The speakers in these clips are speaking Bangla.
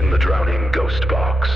Ghost Box.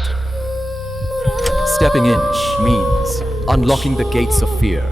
Stepping in means unlocking the gates of fear.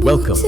Welcome.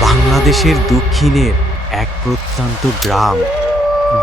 বাংলাদেশের দক্ষিণের এক প্রত্যন্ত গ্রাম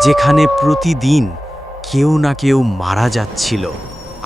যেখানে প্রতিদিন কেউ না কেউ মারা যাচ্ছিল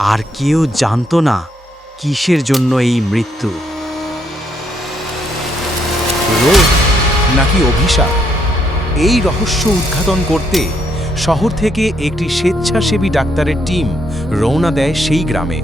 আর কেউ জানতো না কিসের জন্য এই মৃত্যু রোগ নাকি অভিশাপ এই রহস্য উদ্ঘাটন করতে শহর থেকে একটি স্বেচ্ছাসেবী ডাক্তারের টিম রওনা দেয় সেই গ্রামে।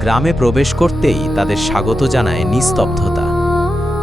গ্রামে প্রবেশ করতেই তাদের স্বাগত জানায় নিস্তব্ধতা।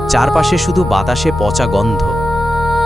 চারপাশে শুধু বাতাসে পচা গন্ধ,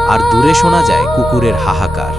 আর দূরে শোনা যায় কুকুরের হাহাকার।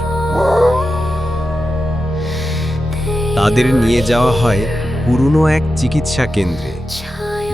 তাদের নিয়ে যাওয়া হয় পুরনো এক চিকিৎসা কেন্দ্রে,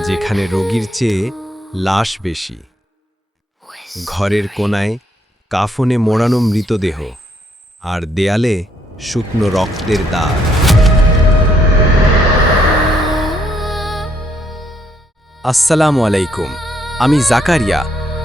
যেখানে রোগীর চেয়ে লাশ বেশি। ঘরের কোনায় কাফনে মোড়ানো মৃতদেহ আর দেয়ালে শুকনো রক্তের দাগ। আসসালামু আলাইকুম, আমি জাকারিয়া।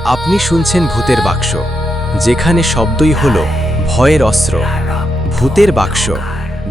আপনি শুনছেন ভূতের বাক্স, যেখানে শব্দই হল ভয়ের অস্ত্র। ভূতের বাক্স,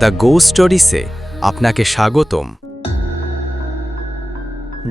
দ্য গো স্টোরিসে আপনাকে স্বাগতম।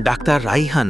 ডাক্তার রাইহান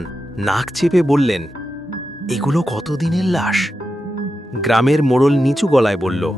নাক চেপে বললেন, এগুলো কতদিনের লাশ? গ্রামের মোড়ল নিচু গলায় বলল,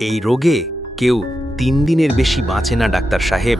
এই রোগে কেউ তিন দিনের বেশি বাঁচে না, ডাক্তার সাহেব।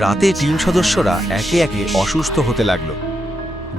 রাতে টিম সদস্যরা একে একে অসুস্থ হতে লাগল।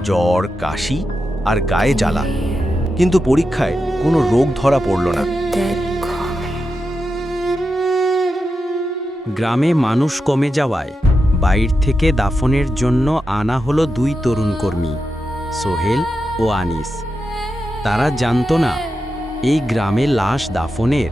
জ্বর, কাশি আর গায়ে জ্বালা। কিন্তু পরীক্ষায় কোনো রোগ ধরা পড়ল না। গ্রামে মানুষ কমে যাওয়ায় বাইর থেকে দাফনের জন্য আনা হলো দুই তরুণ কর্মী, সোহেল ও আনিস। তারা জানতো না, এই গ্রামে লাশ দাফনের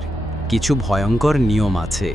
কিছু ভয়ঙ্কর নিয়ম আছে।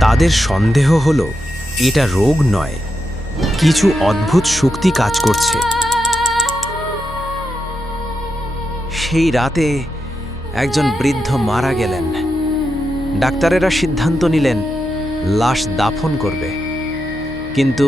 তাদের সন্দেহ হলো, এটা রোগ নয়, কিছু অদ্ভুত শক্তি কাজ করছে। সেই রাতে একজন বৃদ্ধ মারা গেলেন। ডাক্তারেরা সিদ্ধান্ত নিলেন, লাশ দাফন করবে। কিন্তু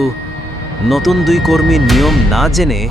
নতুন দুই কর্মী নিয়ম না জেনে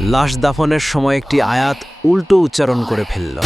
লাশ দাফনের সময় একটি আয়াত উল্টো উচ্চারণ করে ফেলল।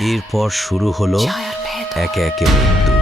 এরপর শুরু হলো একে একে মৃত্যু।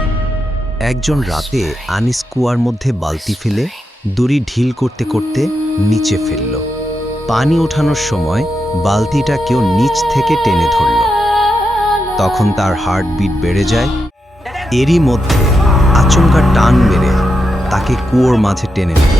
একজন রাতে আনিস কুয়ার মধ্যে বালতি ফেলে দড়ি ঢিল করতে করতে নিচে ফেলল। পানি ওঠানোর সময় বালতিটা কেউ নিচ থেকে টেনে ধরল। তখন তার হার্টবিট বেড়ে যায়। এরই মধ্যে আচমকা টান মেরে তাকে কুয়োর মাঝে টেনে নিল।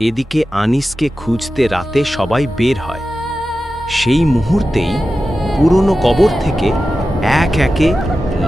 এদিকে আনিসকে খুঁজতে রাতে সবাই বের হয়। সেই মুহূর্তেই পুরনো কবর থেকে এক একে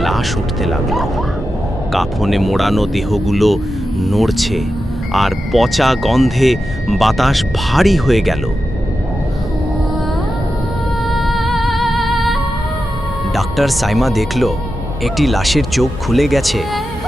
লাশ উঠতে লাগল। কাফনে মোড়ানো দেহগুলো নড়ছে আর পচা গন্ধে বাতাস ভারী হয়ে গেল। ডাক্তার সাইমা দেখল একটি লাশের চোখ খুলে গেছে।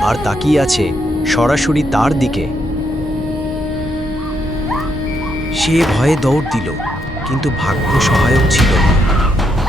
আর তাকিয়ে আছে সরাসরি তার দিকে। সে ভয়ে দৌড় দিল, কিন্তু ভাগ্য সহায়ক ছিল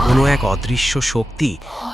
কোনো এক অদৃশ্য শক্তি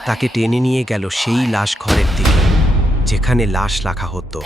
তাকে টেনে নিয়ে গেল সেই লাশ ঘরের দিকে, যেখানে লাশ রাখা হতো।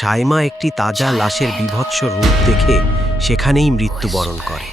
সাইমা একটি তাজা লাশের বিভৎস রূপ দেখে সেখানেই মৃত্যুবরণ করে।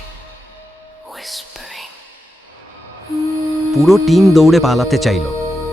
পুরো টিম দৌড়ে পালাতে চাইল,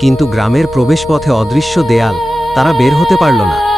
কিন্তু গ্রামের প্রবেশপথে অদৃশ্য দেয়াল তারা বের হতে পারল না।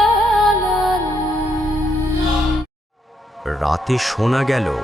রাতে শোনা গেল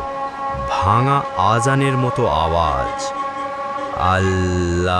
ভাঙা আজানের মতো আওয়াজ। আল্লাহ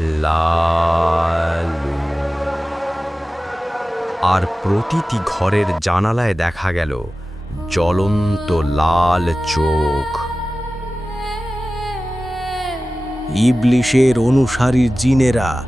লালু। আর প্রতিটি ঘরের জানালায় দেখা গেল জ্বলন্ত লাল চোখ। ইবলিশের অনুসারী জিনেরা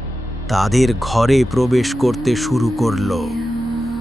তাদের ঘরে প্রবেশ করতে শুরু করল।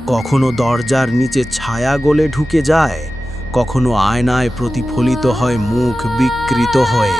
কখনো দরজার নিচে ছায়া গলে ঢুকে যায়, কখনো আয়নায় প্রতিফলিত হয় মুখ বিকৃত হয়ে।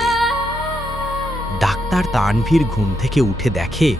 ডাক্তার তানভীর ঘুম থেকে উঠে দেখে,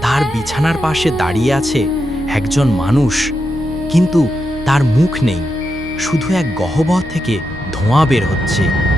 তার বিছানার পাশে দাঁড়িয়ে আছে একজন মানুষ, কিন্তু তার মুখ নেই, শুধু এক গহ্বর থেকে ধোঁয়া বের হচ্ছে।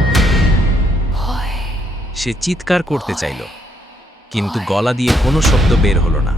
সে চিৎকার করতে চাইল কিন্তু গলা দিয়ে কোনো শব্দ বের হলো না।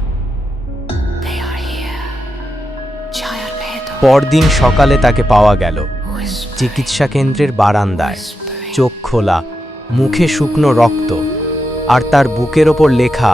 পরদিন সকালে তাকে পাওয়া গেল চিকিৎসা কেন্দ্রের বারান্দায়। চোখ খোলা মুখে শুকনো রক্ত আর তার বুকের ওপর লেখা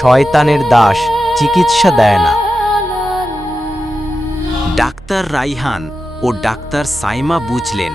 শয়তানের দাস চিকিৎসা দেয় না। ডাক্তার রাইহান ও ডাক্তার সাইমা বুঝলেন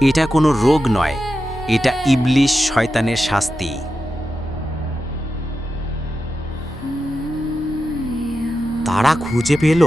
এটা কোনো রোগ নয়। এটা ইবলিশ শয়তানের শাস্তি। তারা খুঁজে পেল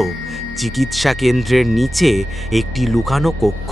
চিকিৎসা কেন্দ্রের নিচে একটি লুকানো কক্ষ,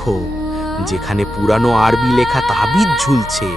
যেখানে পুরানো আরবি লেখা তাবিজ ঝুলছে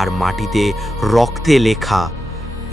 আর মাটিতে রক্তে লেখা,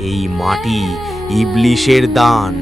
এই মাটি ইবলিশের দান।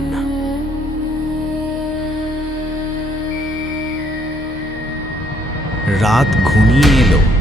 রাত ঘনিয়ে এলো।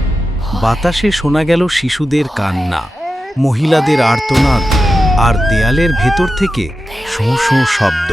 বাতাসে শোনা গেল শিশুদের কান্না মহিলাদের আর্তনাদ আর দেয়ালের ভেতর থেকে শোঁ শোঁ শব্দ।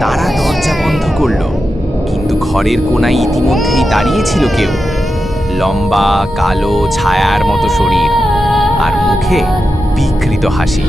তারা দরজা বন্ধ করল কিন্তু ঘরের কোনায় ইতিমধ্যেই দাঁড়িয়েছিল কেউ। লম্বা কালো ছায়ার মতো শরীর আর মুখে বিকৃত হাসি।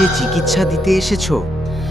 এই চিকিৎসা দিতে এসেছ?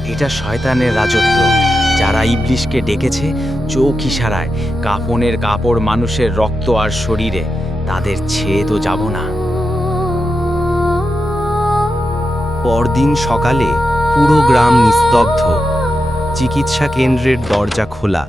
এটা শয়তানের রাজত্ব। যারা ইবলিশকে ডেকেছে, চোখ ইশারায়, কাফনের কাপড় মানুষের রক্ত আর শরীরে, তাদের ছেয়ে তো যাব না। পরদিন সকালে পুরো গ্রাম নিস্তব্ধ। চিকিৎসা কেন্দ্রের দরজা খোলা।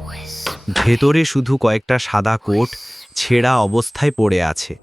ভেতরে শুধু কয়েকটা সাদা কোট ছেঁড়া অবস্থায় পড়ে আছে।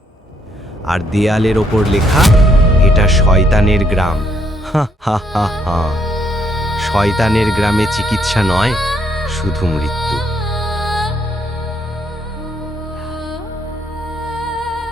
আর দেয়ালের ওপর লেখা, এটা শয়তানের গ্রাম। হা হা হা হা। শয়তানের গ্রামে চিকিৎসা নয়, শুধু মৃত্যু।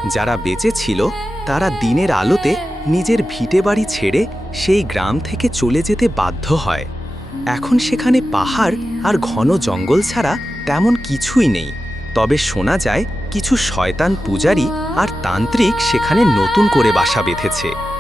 যারা বেঁচে ছিল, তারা দিনের আলোতে নিজের ভিটে বাড়ি ছেড়ে সেই গ্রাম থেকে চলে যেতে বাধ্য হয়। এখন সেখানে পাহাড় আর ঘন জঙ্গল ছাড়া তেমন কিছুই নেই। তবে শোনা যায়, কিছু শয়তান পূজারী আর তান্ত্রিক সেখানে নতুন করে বাসা বেঁধেছে।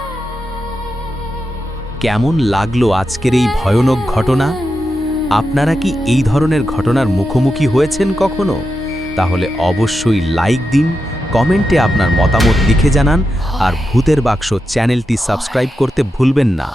কেমন লাগল আজকের এই ভয়ানক ঘটনা? আপনারা কি এই ধরনের ঘটনার মুখোমুখি হয়েছেন কখনো? তাহলে অবশ্যই লাইক দিন, কমেন্টে আপনার মতামত লিখে জানান, আর ভূতের বাক্স চ্যানেলটি সাবস্ক্রাইব করতে ভুলবেন না।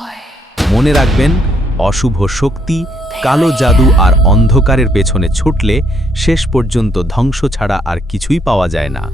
মনে রাখবেন, অশুভ শক্তি, কালো জাদু আর অন্ধকারের পেছনে ছুটলে শেষ পর্যন্ত ধ্বংস ছাড়া আর কিছুই পাওয়া যায় না।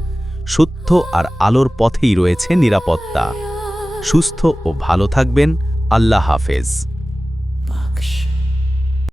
সত্য আর আলোর পথেই রয়েছে নিরাপত্তা। সুস্থ ও ভালো থাকবেন। আল্লাহ হাফেজ.